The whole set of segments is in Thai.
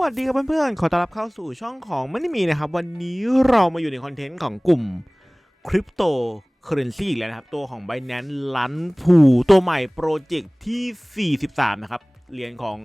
วัสดีครับเพื่อนๆ ขอต้อนรับเข้าสู่ช่องของมันนี่มีนะครับ วันนี้เรามาอยู่ในคอนเทนต์ของกลุ่มคริปโตเคอเรนซีอีกแล้วนะครับ ตัวของ Binance ลันผูตัวใหม่โปรเจกต์ที่ 43 นะครับ เหรียญของ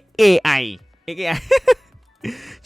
XAI XAI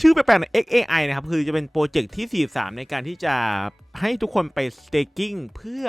ชื่อแปลกๆนะ XAI นะครับ คือจะเป็นโปรเจกต์ที่ 43 ในการที่จะให้ทุกคนไป staking เพื่อ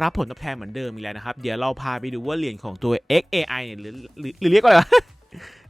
รับผลตอบแทนเหมือนเดิมอีกแล้วนะครับ เดี๋ยวเราพาไปดูว่าเหรียญของตัว XAI เนี่ยหรือหรือเรียกว่าอะไร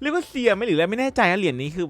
เรียกว่าเซียไม่หรืออะไรไม่แน่ใจนะเหรียญนี้คือ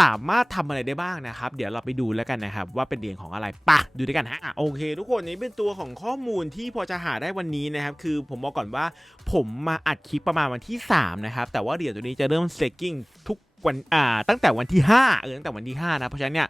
สามารถทำอะไรได้บ้างนะครับ เดี๋ยวเราไปดูแล้วกันนะครับ ว่าเป็นเหรียญของอะไรปะดูด้วยกันฮะโอเค ทุกคนนี้เป็นตัวของข้อมูลที่พอจะหาได้วันนี้นะครับ คือผมบอกก่อนว่าผมมาอัดคลิปประมาณวันที่ 3 นะครับ แต่ว่าเหรียญตัวนี้จะเริ่ม staking ทุกวันอ่าตั้งแต่วันที่5เออตั้งแต่วันที่5นะเพราะฉะนั้นเนี่ย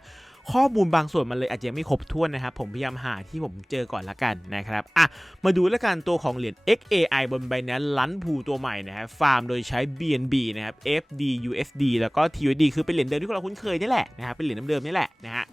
ข้อมูลบางส่วนมันเลยอาจจะยังไม่ครบถ้วนนะครับ ผมพยายามหาที่ผมเจอก่อนละกันนะครับอะมาดูแล้วกันตัวของเหรียญ XAI บน Binance ลันพูตัวใหม่นะครับฟาร์มโดยใช้ BNB นะครับ FD USD แล้วก็ TUSD คือเป็นเหรียญเดิมที่เราคุ้นเคยนี่แหละนะครับเป็นเหรียญเดิมๆนี่แหละนะฮะ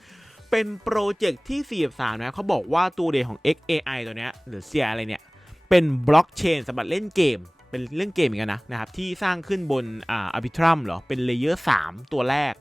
เป็นโปรเจกต์ที่ 43 นะครับเขาบอกว่าตัวเหรียญของ XAI ตัวเนี้ยหรือเสียอะไรเนี่ยเป็นบล็อกเชนสำหรับเล่นเกม เป็นเล่นเกมเหมือนกันนะนะครับที่สร้างขึ้นบนอ่า Arbitrum เหรอเป็นเลเยอร์3ตัวแรก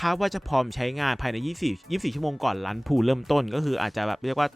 คาดว่าจะพร้อมใช้งานภายใน24 24 ชั่วโมงก่อนรันพูเริ่มต้นก็คืออาจจะแบบเรียกว่า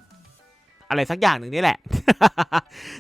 อะไรสักอย่างหนึ่งนี่แหละ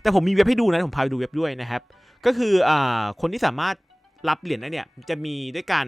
แต่ผมมีเว็บให้ดูนะผมพาไปดูเว็บด้วยนะครับ ก็คืออคนที่สามารถรับเหรียญได้เนี่ยจะมีด้วยกัน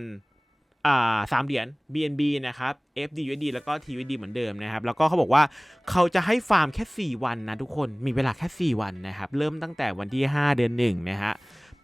สามเหรียญ BNB นะครับ FDUSD แล้วก็ TUSD เหมือนเดิมนะครับ แล้วก็เขาบอกว่าเขาจะให้ฟาร์มแค่ 4 วันนะทุกคน มีเวลาแค่ 4 วันนะครับ เริ่มตั้งแต่วันที่ 5 เดือน1นะฮะ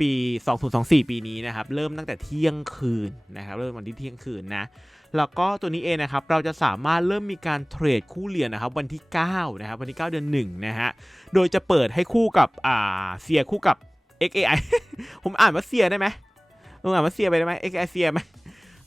ปี 2024 ปีนี้นะครับ เริ่มตั้งแต่เที่ยงคืนนะครับ เริ่มวันที่เที่ยงคืนนะ แล้วก็ตัวนี้เองนะครับ เราจะสามารถเริ่มมีการเทรดคู่เหรียญนะครับ วันที่ 9 นะครับ วันที่ 9 เดือน 1 นะฮะ โดยจะเปิดให้คู่กับ อ่าเซียคู่กับ XAI ผมอ่านว่าเซียได้ไหมผมอ่านว่าเซียไปได้ไหม XAI เซียไหม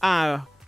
อ่า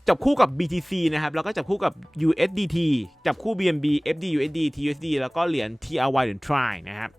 จับคู่กับ BTC นะครับ แล้วก็จับคู่กับ USDT จับคู่ BNB FDUSD TUSD แล้วก็เหรียญ TRY หรือ Try นะครับ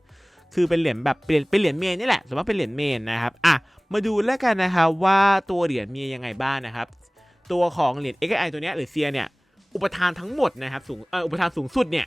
คือเป็นเหรียญแบบเป็นเป็นเหรียญเมนนี่แหละสมมติว่าเป็นเหรียญเมนนะครับอะมาดูแล้วกันนะครับว่าตัวเหรียญมียังไงบ้างนะครับ ตัวของเหรียญ XAI ตัวนี้หรือเซียเนี่ยอุปทานทั้งหมดนะครับสูงอุปทานสูงสุดเนี่ย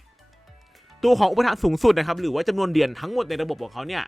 ตัวของอุปทานสูงสุดนะครับหรือว่าจำนวนเหรียญทั้งหมดในระบบของเขาเนี่ย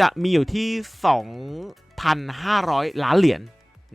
จะมีอยู่ที่ 2,500 ล้านเหรียญ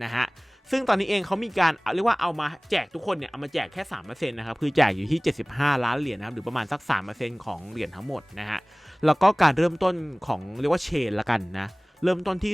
นะฮะ ซึ่งตอนนี้เองเขามีการเรียกว่าเอามาแจกทุกคนเนี่ยเอามาแจกแค่3%นะครับคือแจกอยู่ที่ 75 ล้านเหรียญนะครับหรือประมาณสัก 3%ของเหรียญทั้งหมดนะฮะแล้วก็การเริ่มต้นของเรียกว่าเชนละกันนะเริ่มต้นที่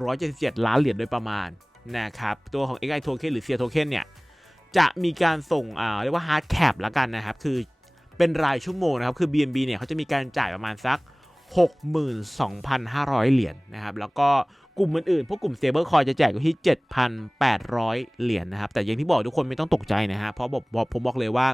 277 ล้านเหรียญโดยประมาณนะครับตัวของ XI Token หรือ Sia Token เนี่ยจะมีการส่งอ่าเรียกว่า hard cap ละกันนะครับคือเป็นรายชั่วโมงนะครับคือ BNB เนี่ยเขาจะมีการจ่ายประมาณสัก 62,500 เหรียญนะครับ แล้วก็กลุ่มอื่นๆ พวกกลุ่ม Stablecoin จะแจกอยู่ที่ 7,800 เหรียญนะครับ แต่อย่างที่บอกทุกคนไม่ต้องตกใจนะฮะ เพราะบอกผมบอกเลยว่า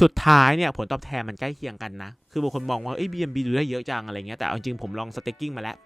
สุดท้ายเนี่ยผลตอบแทนมันใกล้เคียงกันนะ คือบางคนมองว่าเอ้ย BNB ดูได้เยอะจังอะไรเงี้ย แต่เอาจริงผมลองสเต็กกิ้งมาแล้ว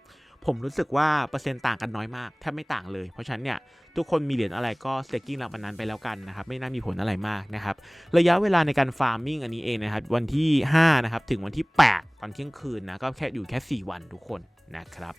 ผมรู้สึกว่าเปอร์เซ็นต์ต่างกันน้อยมากแทบไม่ต่างเลย เพราะฉะนั้นเนี่ยทุกคนมีเหรียญอะไรก็ staking หลังวันนั้นไปแล้วกันนะครับไม่น่ามีผลอะไรมากนะครับระยะเวลาในการ farming อันนี้เองนะครับวันที่5นะครับถึงวันที่ 8 ตอนเที่ยงคืนนะก็แค่อยู่แค่ 4 วันทุกคนนะครับ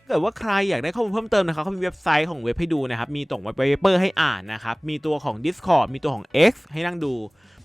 ถ้าเกิดว่าใครอยากได้ข้อมูลเพิ่มเติมนะครับเขามีเว็บไซต์ของเว็บให้ดูนะครับ มีตรงไวเปอร์ให้อ่านนะครับ มีตัวของ Discord มีตัวของ X ให้นั่งดู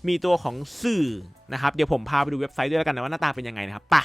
มีตัวของสื่อนะครับ เดี๋ยวผมพาไปดูเว็บไซต์ด้วยแล้วกันนะว่าหน้าตาเป็นยังไงนะครับปะ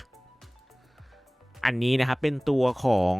อันนี้นะครับเป็นตัวของ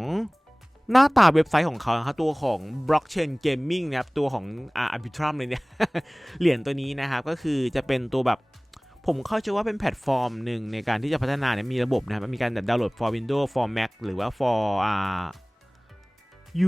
หน้าตาเว็บไซต์ของเขานะครับตัวของ blockchain gaming นะครับตัวของอ่า arbitrum เลยเนี่ยเหรียญตัวนี้นะครับก็คือจะเป็นตัวแบบผมเข้าใจว่าเป็นแพลตฟอร์มหนึ่งในการที่จะพัฒนาเนี่ยมีระบบนะครับมีการดาวน์โหลด for Windows for Mac หรือว่า for อ่า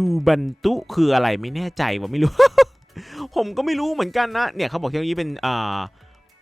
Ubuntu คืออะไรไม่แน่ใจว่าไม่รู้ ผมก็ไม่รู้เหมือนกันนะ เนี่ยเขาบอกเทคโนโลยีเป็นอ่า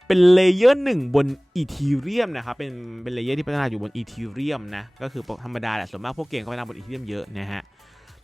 เป็นเลเยอร์หนึ่งบนอีเทเรียมนะครับเป็นเป็นเลเยอร์ที่พัฒนาอยู่บนอีเทเรียมนะก็คือธรรมดาแหละส่วนมากพวกเกมเขาพัฒนาบนอีเทเรียมเยอะนะฮะ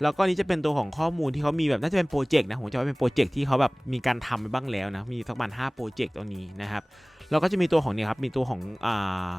แล้วก็นี้จะเป็นตัวของข้อมูลที่เขามีแบบน่าจะเป็นโปรเจกต์นะผมจะว่าเป็นโปรเจกต์ที่เขาแบบมีการทำไปบ้างแล้วนะมีสักประมาณ5โปรเจกต์ตัวนี้นะครับแล้วก็จะมีตัวของเนี่ยครับมีตัวของอ่า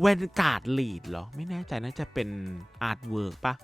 เวนการ์ดลีดเหรอไม่แน่ใจน่าจะเป็นอาร์ตเวิร์กปะ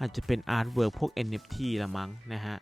อาจจะเป็นอาร์ตเวิร์กพวก NFT ละมั้งนะฮะ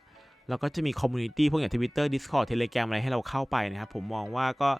แล้วก็จะมีคอมมูนิตี้พวกอย่าง Twitter Discord Telegram อะไรให้เราเข้าไปนะครับ ผมมองว่าก็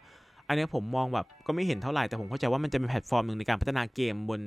อันนี้ผมมองแบบก็ไม่เห็นเท่าไหร่ แต่ผมเข้าใจว่ามันจะเป็นแพลตฟอร์มหนึ่งในการพัฒนาเกมบน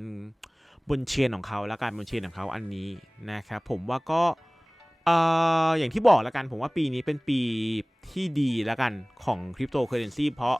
บนเชนของเขาแล้วกันบนเชนของเขาอันนี้นะครับผมว่าก็อ่ออย่างที่บอกแล้วกันผมว่าปีนี้เป็นปีที่ดีแล้วกันของคริปโตเคอเรนซีเพราะ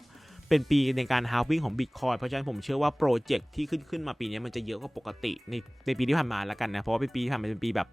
เป็นปีในการฮาวิ่งของ Bitcoin เพราะฉะนั้นผมเชื่อว่าโปรเจกต์ที่ขึ้นขึ้นมาปีนี้มันจะเยอะกว่าปกติในในปีที่ผ่านมาแล้วกันนะ เพราะว่าเป็นปีที่ผ่านมาเป็นปีแบบ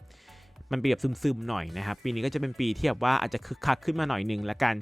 มันเป็นแบบซึมๆหน่อยนะครับปีนี้ก็จะเป็นปีที่แบบว่าอาจจะคึกคักขึ้นมาหน่อยหนึ่งละกัน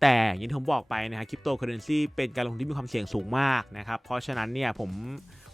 แต่อย่างที่ผมบอกไปนะครับคริปโตเคอเรนซีเป็นการลงทุนที่มีความเสี่ยงสูงมากนะครับเพราะฉะนั้นเนี่ยผม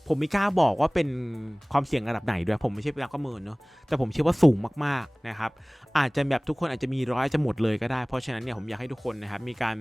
ผมไม่กล้าบอกว่าเป็นความเสี่ยงระดับไหนด้วย ผมไม่ใช่เป็นนักประเมินเนาะแต่ผมเชื่อว่าสูงมากๆนะครับ อาจจะแบบทุกคนอาจจะมีร้อยจะหมดเลยก็ได้ เพราะฉะนั้นเนี่ยผมอยากให้ทุกคนนะครับมีการ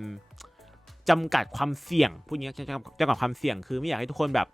จำกัดความเสี่ยงพูดอย่างนี้จำกัดความเสี่ยงคือไม่อยากให้ทุกคนแบบ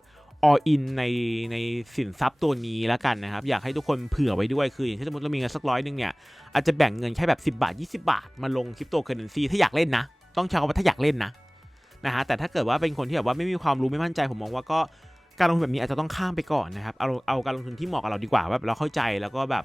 all in ในในสินทรัพย์ตัวนี้แล้วกันนะครับ อยากให้ทุกคนเผื่อไว้ด้วยคืออย่างเช่นสมมติเรามีเงินสักร้อยหนึ่งเนี่ยอาจจะแบ่งเงินแค่แบบ 10 บาท 20 บาท มาลงคริปโตเคอเรนซีถ้าอยากเล่นนะ ต้องใช้คำว่าถ้าอยากเล่นนะนะฮะแต่ถ้าเกิดว่าเป็นคนที่แบบว่าไม่มีความรู้ไม่มั่นใจผมมองว่าก็การลงทุนแบบนี้อาจจะต้องข้ามไปก่อนนะครับเอาเอาการลงทุนที่เหมาะกับเราดีกว่าแบบเราเข้าใจแล้วก็แบบ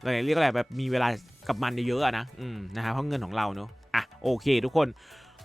อะไรเรียกอะไรแบบมีเวลากับมันเยอะๆนะอืมนะฮะเพราะเงินของเราเนอะอะโอเค ทุกคน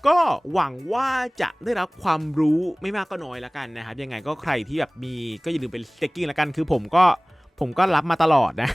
ก็หวังว่าจะได้รับความรู้ไม่มากก็น้อยล้วกันนะครับยังไงก็ใครที่แบบมีก็อย่าลืมเป็น staking แล้วกันคือผมก็ผมก็รับมาตลอดนะ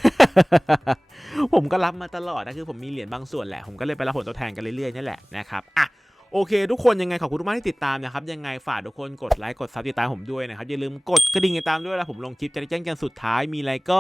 ผมก็รับมาตลอดนะคือผมมีเหรียญบางส่วนแหละ ผมก็เลยไปรับผลตอบแทนกันเรื่อยๆนี่แหละนะครับอะโอเค ทุกคนยังไงขอบคุณทุกมากที่ติดตามนะครับ ยังไงฝากทุกคนกดไลค์กดซับติดตามผมด้วยนะครับ อย่าลืมกดกระดิ่งติดตามด้วยแล้วผมลงคลิปจะได้แจ้งกันสุดท้ายมีอะไรก็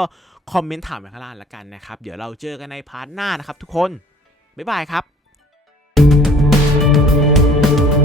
คอมเมนต์ถามไว้ข้างล่างละกันนะครับ เดี๋ยวเราเจอกันในพาร์ทหน้านะครับ ทุกคนบ๊ายบายครับ Thank you.